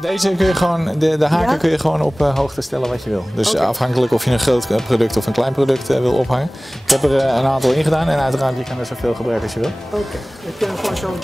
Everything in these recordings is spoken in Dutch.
Deze kun je gewoon, de, de haken Ja? kun je gewoon op eh, hoogte stellen wat je wil. Dus afhankelijk of je een groot product of een klein product eh, wil ophangen. Ik heb er eh, een aantal in gedaan en uiteraard je kan er zoveel gebruiken als je wil. Oké, dan kunnen we gewoon zo.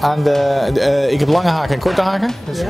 Aan de, de, ik heb lange haken en korte haken. Dus Ja?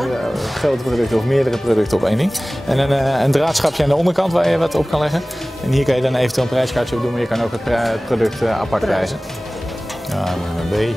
grote producten of meerdere producten op één ding. En een, een draadschapje aan de onderkant waar je wat op kan leggen. En hier kan je dan eventueel een prijskaartje op doen, maar je kan ook het product apart prijzen. Ja, een beetje.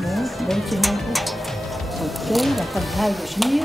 Ja, een beetje hoger. Oké, dan gaat hij dus hier.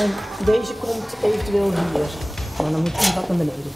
En deze komt eventueel hier. Maar dan moet hij wat naar beneden doen.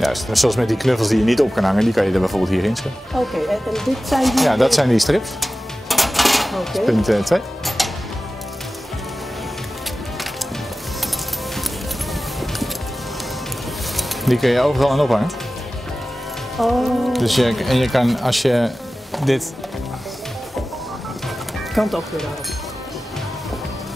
Juist, dus zoals met die knuffels die je niet op kan hangen, die kan je er bijvoorbeeld hier inschrijven. Oké, en, en dit zijn die... Ja, dat zijn die strips. Oké. Punt 2. Die kun je overal aan ophangen. Oh, Dus je, en je kan als je dit. kant ook weer op.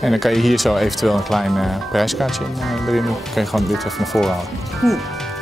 En dan kan je hier zo eventueel een klein eh, prijskaartje in, eh, erin doen. Dan kan je gewoon dit even naar voren halen.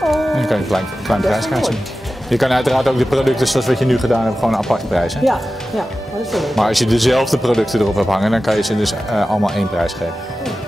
Oh, En dan kan je een klein, klein prijskaartje doen. Je kan uiteraard ook de producten zoals wat je nu gedaan hebt gewoon apart prijzen. ja, ja, dat is wel leuk. Maar als je dezelfde producten erop hebt hangen, dan kan je ze dus eh, allemaal één prijs geven.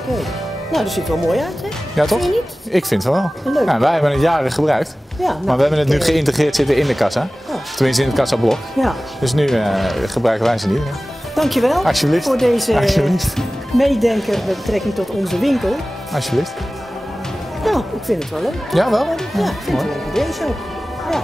Oké. Nou, dat ziet er wel mooi uit, hè? Ja toch? Vind je Ik vind het wel. Leuk. Nou, wij hebben het jaren gebruikt. Ja, nou, Maar we hebben het nu eh, geïntegreerd zitten in de kassa. Tenminste in het kassablok. Ja, Dus nu eh, gebruiken wij ze niet dankjewel Alsjeblieft. voor deze Alsjeblieft. meedenker met betrekking tot onze winkel. Alsjeblieft. Nou, ik vind het wel leuk. Ja, wel. Ja, ik vind het een leuk idee zo. Ja.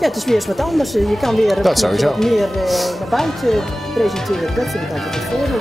ja, het is weer eens wat anders. Je kan weer wat meer eh, naar buiten presenteren. Dat vind ik altijd het voordeel.